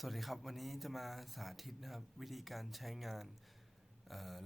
สวัสดีครับ วันนี้จะมาสาธิตนะครับ วิธีการใช้งาน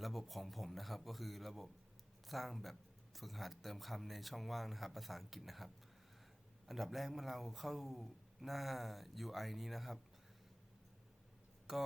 ระบบของผมนะครับ ก็คือระบบสร้างแบบฝึกหัดเติมคำในช่องว่างนะครับ ภาษาอังกฤษนะครับ อันดับแรกเมื่อเราเข้าหน้า UI นี้นะครับ ก็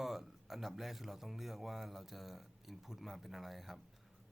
อันดับแรกคือเราต้องเลือกว่าเราจะ input มาเป็นอะไรครับ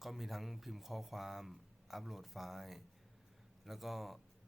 ก็มีทั้งพิมพ์ข้อความอัปโหลดไฟล์ แล้วก็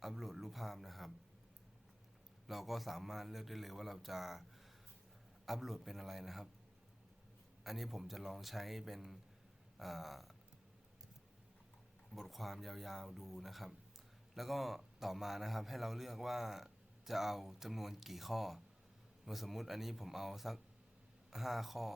อัปโหลดรูปภาพนะครับ เราก็สามารถเลือกได้เลยว่าเราจะ อัปโหลดเป็นอะไรนะครับ อันนี้ผมจะลองใช้เป็นบทความยาวๆดูนะครับ แล้วก็ต่อมานะครับให้เราเลือกว่าจะเอาจำนวนกี่ข้อสมมุติอันนี้ผมเอาสักห้าข้อ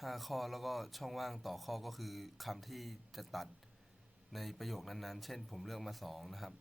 ห้าข้อแล้วก็ช่องว่างต่อข้อก็คือคำที่จะตัดในประโยคนั้นๆ เช่นผมเลือกมาสองนะครับ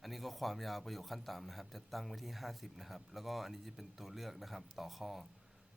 อันนี้ก็ความยาวประโยคขั้นต่ำนะครับ จะตั้งไว้ที่ 50 นะครับ แล้วก็อันนี้จะเป็นตัวเลือกนะครับ ต่อข้อ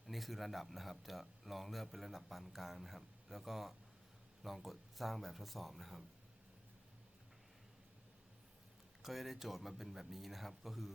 อันนี้คือระดับนะครับ จะลองเลือกเป็นระดับปานกลางนะครับ แล้วก็ลองกดสร้างแบบทดสอบนะครับ ก็จะได้โจทย์มาเป็นแบบนี้นะครับ ก็คือ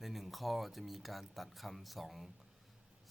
ในหนึ่งข้อจะมีการตัดคำสอง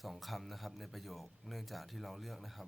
สองคำนะครับ ในประโยคเนื่องจากที่เราเลือกนะครับ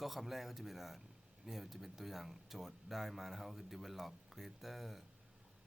ก็คำแรกก็จะเป็นอ่าเนี่ยจะเป็นตัวอย่างโจทย์ได้มานะครับก็คือ develop creator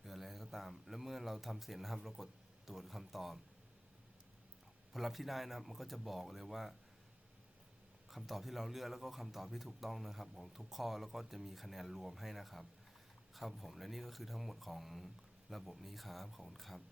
หรืออะไรก็ตาม แล้วเมื่อเราทำเสร็จนะครับเรากดตรวจคำตอบ ผลลัพธ์ที่ได้นะครับ มันก็จะบอกเลยว่าคำตอบที่เราเลือกแล้วก็คำตอบที่ถูกต้องนะครับ ของทุกข้อแล้วก็จะมีคะแนนรวมให้นะครับ ครับผมและนี่ก็คือทั้งหมดของระบบนี้ครับขอบคุณครับ